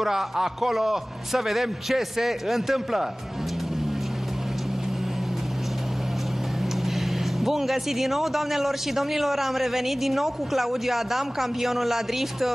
driftura acolo să vedem ce se întâmplă. Bun găsit din nou, doamnelor și domnilor, am revenit din nou cu Claudiu Adam, campionul la drift uh,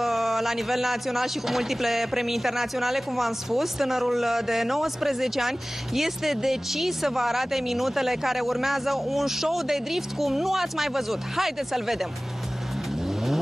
la nivel național și cu multiple premii internaționale, cum v-am spus. Tânărul de 19 ani este decis să vă arate minutele care urmează un show de drift cum nu ați mai văzut. Haideți să-l vedem!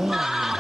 Da,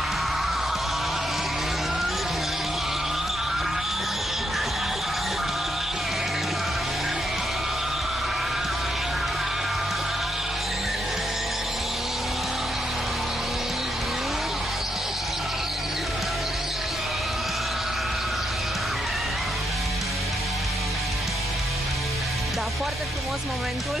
foarte frumos momentul.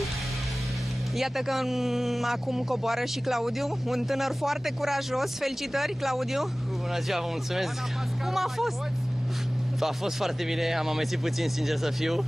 Iată că în- acum coboară și Claudiu, un tânăr foarte curajos. Felicitări, Claudiu! Bună ziua, vă mulțumesc. Cum a fost? A fost foarte bine, am amețit puțin, sincer să fiu,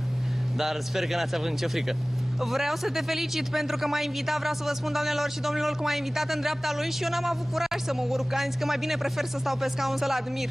dar sper că n-ați avut nicio frică. Vreau să te felicit pentru că m-a invitat, vreau să vă spun, doamnelor și domnilor, că m-a invitat în dreapta lui și eu n-am avut curaj să mă urc. Am zis că mai bine prefer să stau pe scaun să-l admir.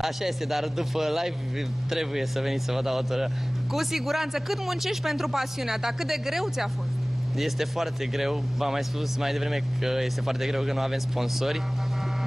Așa este, dar după live trebuie să veniți să vă dau o tură. Cu siguranță, cât muncești pentru pasiunea ta, cât de greu ți-a fost? Este foarte greu, v-am mai spus mai devreme că este foarte greu că nu avem sponsori,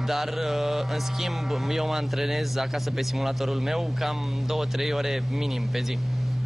dar uh, în schimb eu mă antrenez acasă pe simulatorul meu cam 2-3 ore minim pe zi.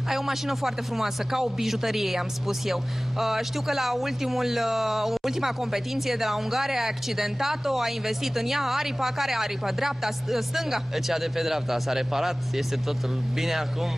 Ai o mașină foarte frumoasă, ca o bijuterie, am spus eu. Uh, știu că la ultimul, uh, ultima competiție de la Ungaria ai accidentat-o, ai investit în ea, aripa, care aripa? Dreapta, st- stânga? Cea de pe dreapta s-a reparat, este totul bine acum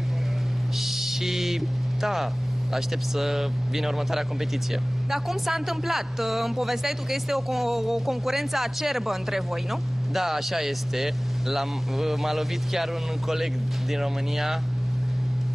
și da, aștept să vină următoarea competiție. Dar cum s-a întâmplat? Uh, îmi povesteai tu că este o, co- o concurență acerbă între voi, nu? Da, așa este. L-am, m-a lovit chiar un coleg din România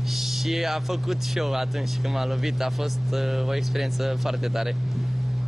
și a făcut show atunci când m-a lovit. A fost uh, o experiență foarte tare.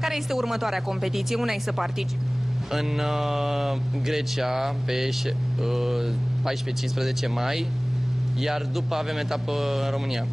Care este următoarea competiție? Unde ai să participi? În uh, Grecia, pe șe- uh, 14-15 mai, iar după avem etapă în România.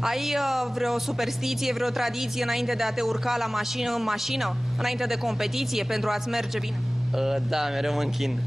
Ai uh, vreo superstiție, vreo tradiție înainte de a te urca la mașină în mașină? Înainte de competiție, pentru a-ți merge bine? Uh, da, mereu mă închin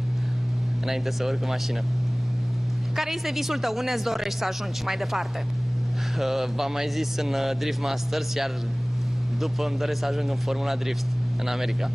înainte să urc în mașină. Care este visul tău? Unde îți dorești să ajungi mai departe? Uh, V-am mai zis în uh, Drift Masters, iar după îmi doresc să ajung în Formula Drift în America.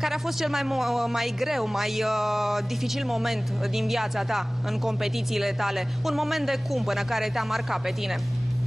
Care a fost cel mai, mo- mai greu, mai uh, dificil moment din viața ta, în competițiile tale? Un moment de cumpănă care te-a marcat pe tine?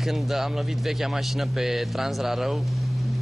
Când am lovit vechea mașină pe Transrarău,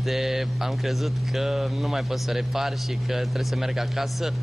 de, am crezut că nu mai pot să repar și că trebuie să merg acasă.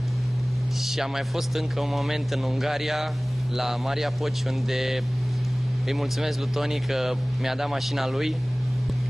Și a mai fost încă un moment în Ungaria, la Maria Poci, unde îi mulțumesc lui Tony că mi-a dat mașina lui,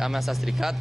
a mea s-a stricat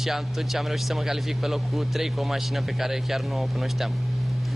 și atunci am reușit să mă calific pe locul 3 cu o mașină pe care chiar nu o cunoșteam.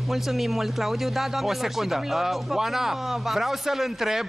Mulțumim mult, Claudiu. Da, O doamnelor secundă. și domnilor, Uh, după Oana, cum, uh, v-am vreau să-l întreb,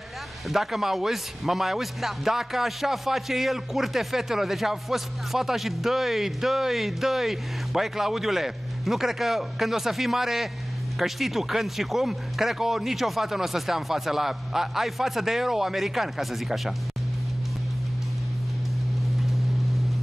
dacă mă auzi, mă mai auzi? Da. Dacă așa face el curte fetelor, deci a fost fata și dăi, dăi, dăi. Băi, Claudiule, nu cred că când o să fii mare, că știi tu când și cum, cred că o, nicio fată nu o să stea în față la... A, ai față de erou american, ca să zic așa.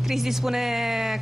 Cristi spune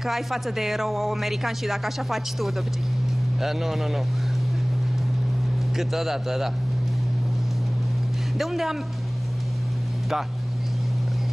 că ai față de erou american și dacă așa faci tu de obicei. Uh, nu, nu, nu. Câteodată, da. De unde am... Da.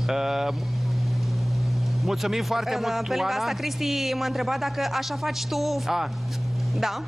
Uh, mulțumim foarte Uh, mult, Pe lângă Oana. asta, Cristi m-a întrebat dacă așa faci tu... A, Da?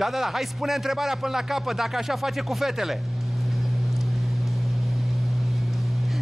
Da, da, da, hai spune întrebarea până la capăt, dacă așa face cu fetele.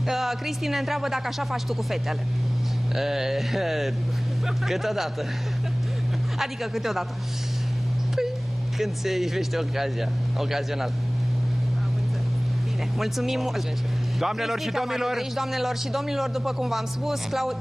Uh, Cristi ne întreabă dacă așa faci tu cu fetele. E, câteodată. Adică câteodată. Când se ivește ocazia, ocazional. Am înțeles. Bine, mulțumim mult. Doamnelor și Cristi, cam domnilor, atât de aici, doamnelor și domnilor, după cum v-am spus, Claud...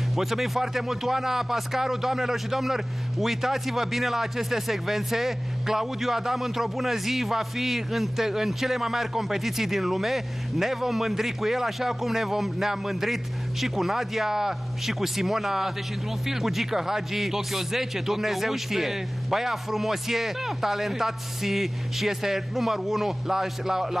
Mulțumim foarte mult, Oana Pascaru, doamnelor și domnilor. Uitați-vă bine la aceste secvențe, Claudiu Adam într-o bună zi va fi în, te, în cele mai mari competiții din lume. Ne vom mândri cu el așa cum ne vom, ne-am mândrit și cu Nadia și cu Simona, Poate și într-un film. cu Gică Hagi. Tokyo 10, Tokyo Dumnezeu 11. știe. Băia frumos e, Da. talentat și, și este numărul unu la, la, la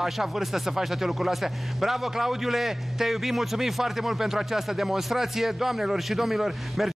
așa vârstă să faci toate lucrurile astea. Bravo, Claudiule, te iubim, mulțumim foarte mult pentru această demonstrație. Doamnelor și domnilor, mergem